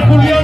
Julião!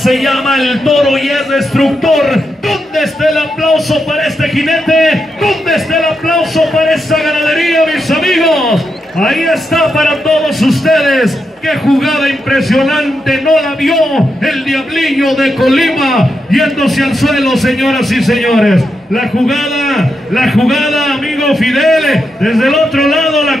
Se llama el toro y es destructor. ¿Dónde está el aplauso para este jinete? ¿Dónde está el aplauso para esta ganadería, mis amigos? Ahí está para todos ustedes. ¡Qué jugada impresionante! No la vio el diablillo de Colima yéndose al suelo, señoras y señores. La jugada, la jugada, amigo Fidel, desde el otro lado la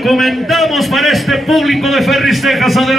comentamos para este público de Ferris, Texas. Adelante.